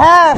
হ্যাঁ।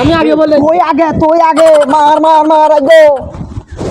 আমি আগে বলে তুই আগে তুই আগে মার মার মার আগে।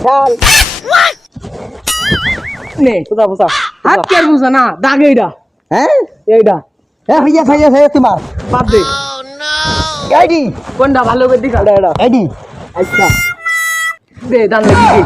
খেল নে বুঝা। বুঝা হাত কে বুঝা না দাগ এইটা হ্যাঁ? এইটা হ্যাঁ হইয়া হইয়া হইয়া তুই মার। বাদ দে। এডি কোনটা ভালো করে দিকা এটা এডি আচ্ছা। দে দান লাগি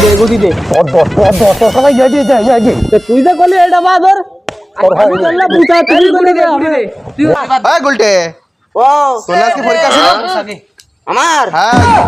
দে গদি দে। তোর দর তোর দর তোর সবাই এডি দে এডি তো তুই তো কইলে এটা বাদর। তোর আমি বললাম বুঝা তুই গদি দে গদি দে। তুই হ্যাঁ গুলটে। ও তোর আজকে পরীক্ষা ছিল? আমার? হ্যাঁ।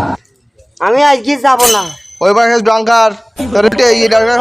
আমি আজকে যাব না। ওই বার ডঙ্কার। তোর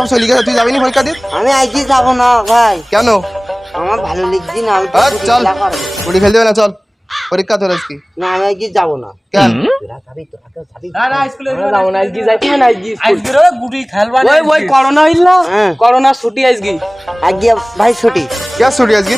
চলে গেছে তুই যাবি নি পরীক্ষা দিতে? আমি আজকে যাব না ভাই। কেন? আমার ভালো লাগছে না আমি চল। করব। খেলতে হবে না চল। পরীক্ষা তোর আজকে। না আমি আজকে যাব না। কেন? যাও না আজকে যাইতে না আজকে আজকে রে গুটি খেলবা ওই ওই করোনা হইল হ্যাঁ। করোনা ছুটি আজকে। আজকে ভাই ছুটি। কে ছুটি আজকে?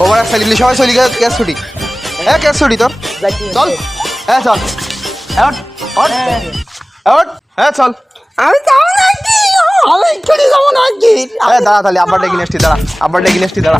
ওবার সবাই চলে গেছে কে ছুটি? হ্যাঁ কে ছুটি তোর। চল। হ্যাঁ চল। হ্যাঁ হ্যাঁ চল। আমি যাব না আমি যাব না আজকে হ্যাঁ দাঁড়া তাহলে আব্বার ডেকে নেসটি দাঁড়া। আব্বার ডেকে নেসটি দাঁড়া।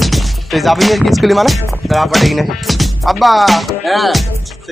তুই যাবি নি আজকে স্কুলে মানে? দাঁড়া আব্বার ডেকে আব্বা। হ্যাঁ।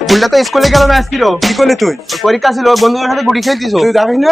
গুলটা তো স্কুলে গেল না আজকে কি করলি তুই? পরীক্ষা ছিল বন্ধুদের সাথে গুটি খেলতিস তুই যাবি না?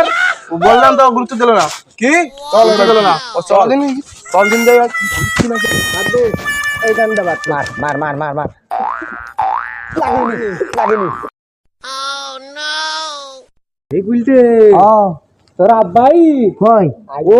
বললাম তো গুরুত্ব দিল না। কি? গুরুত্ব দিল না। ও চল। দিন চল দিন যাই এই মার মার মার মার মার। লাগেনি লাগেনি। এই গুলতে তোর আব্বাই? কই? ও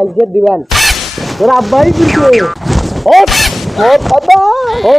আজকে দিবেন তোর আব্বাই গুলতে ও ও বাবা ও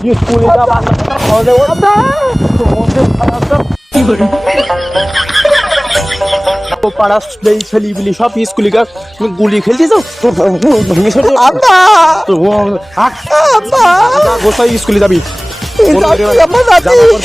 কি স্কুলে যা বাদ খাওয়া দে ওটা ও পাড়া দেই ছেলি বিলি সব স্কুলে গা গুলি খেলছিস তো ভেঙে ছেড়ে আব্বা। তো আব্বা। গোসাই স্কুলে যাবি।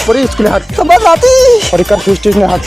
পরে স্কুলে হাত আমার নাতি। পরীক্ষার ফিস টিস হাত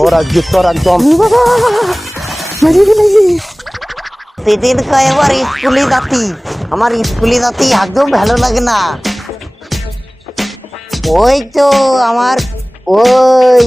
ওর আজ তোর একদম। বাবা মারি গেলি সেদিন কয়েকবার স্কুলে যাতি আমার স্কুলে যাতি একদম ভালো লাগে না। ওই তো আমার ওই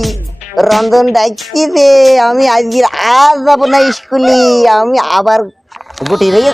রন্ধন ডাকছি যে আমি আজকে আর যাব না স্কুলে। আমি আবার গুটি রই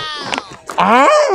হ্যাঁ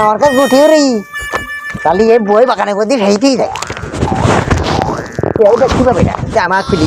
আমার কাছে গুটিও রই তাহলে এই বই বাগানের মধ্যে খাইতেই দেয়। কেউ দেখতে পাবে না আমার খুলি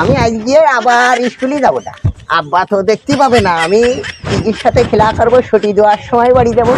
আমি আজকে আবার স্কুলে যাব না। আব্বা তো দেখতে পাবে না? আমি দিদির সাথে খেলা করব, ছুটি দেওয়ার সময় বাড়ি যাব।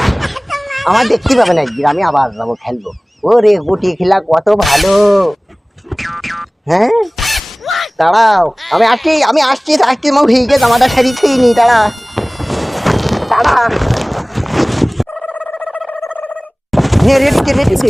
আমার দেখতে পাবে না একদিন আমি আবার যাব খেলব। ও রে গুটি খেলা কত ভালো। হ্যাঁ? দাঁড়াও। আমি আসছি আমি আসছি আসছি, মা, ভিজে জামাটা সারিতেই নি, দাঁড়া। দাঁড়া। নে, রেডি কে, রেডি কে।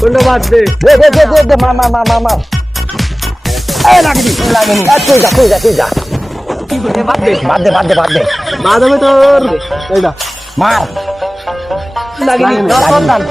কোনটা বাদ দে। দে দে দে দে দে মার মার মার মার মার এই লাগেনি লাগেনি এই তুই যা তুই যা তুই যা। বাদ দে। বাদ দে বাদ দে বাদ দে। বাদ হবে তোর। এইটা মার লাগিনি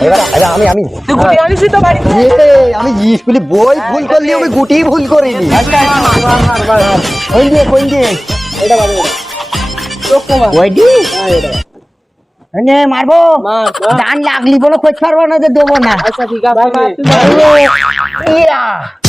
এবার এবার আমি আমি। স্কুলে বই ভুল করলি আমি গুটি ভুল করিনি। কোন দিয়ে কোন দিয়ে। এটা মারবো। মার ডান লাগলি বলে খোঁজ পারব না যে দেবো না। আচ্ছা ঠিক আছে। ইয়া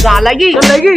যা লাগি। লাগি।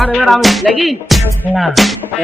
আরে এবার আমি লাগি। না।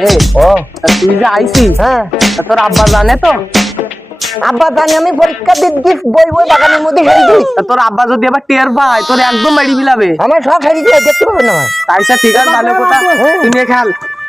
এই ও। তুই যে আইছি হ্যাঁ। তোর আব্বা জানে তো? আব্বা জানি আমি পরীক্ষা দিতে বই বই বাগানের মধ্যে হেরে দিই। তোর আব্বা যদি আবার টের পায় তোর একদম বাড়ি বিলাবে। আমার সব হেরে দিয়ে দেখতে পাবে না। তাইসা ঠিক আছে ভালো কথা। তুই খেল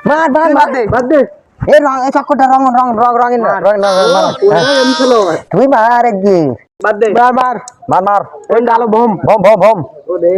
মার মার মার। দে বাদ দে। এই রং এই চক্করটা রং রং রং রং রং রং মার আমি খেলো তুই মার একদিন। বাদ দে। মার মার মার মার। ওই ডালো বম ভম। ভম ভম ও দে।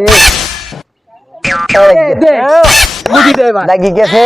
দে। বুঝি দে এবার। লাগি গেছে।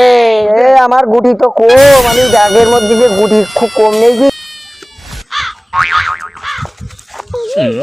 এ আমার গুটি তো কম। আমি ব্যাগের মধ্যে যে গুটি খুব কম নেই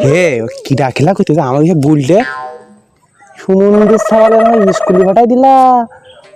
হে কিরা খেলা করতে আমাকে গুলটে সুমন্দির সাবালে স্কুলে পাঠাই দিলা।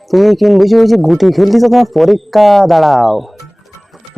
তুমি কিন বেশি হয়েছে গুটি খেলতেছো? তোমার পরীক্ষা দাঁড়াও।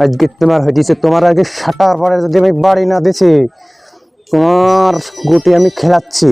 আজকে তোমার হয়েছে তোমার আগে সাটার পরে যদি আমি বাড়ি না দিছি তোমার গুটি আমি খেলাচ্ছি।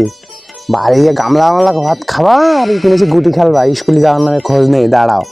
বাড়ি গিয়ে গামলা গামলা ভাত খাবা আর কিনেছি গুটি খেলবা। স্কুলে যাওয়ার নামে খোঁজ নেই দাঁড়াও।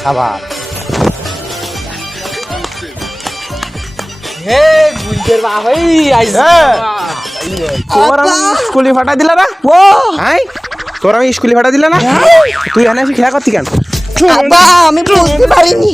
সাবাল হে গুলদের বা হই আইস। তোমার আমি স্কুলে ফাটাই দিলা না ও। হ্যাঁ তোর আমি স্কুলে ভাড়া দিলা না? তুই এখানে এসে খেলা করতি কেন? বাবা আমি বুঝতে পারিনি।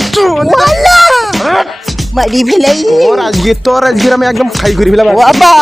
মারি ফেলাই। তোর আজকে তোর আজকে আমি একদম খাই করে ফেলাম। বাবা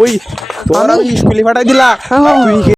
ওই তোর আমি স্কুলে ভাড়া দিলা। তুই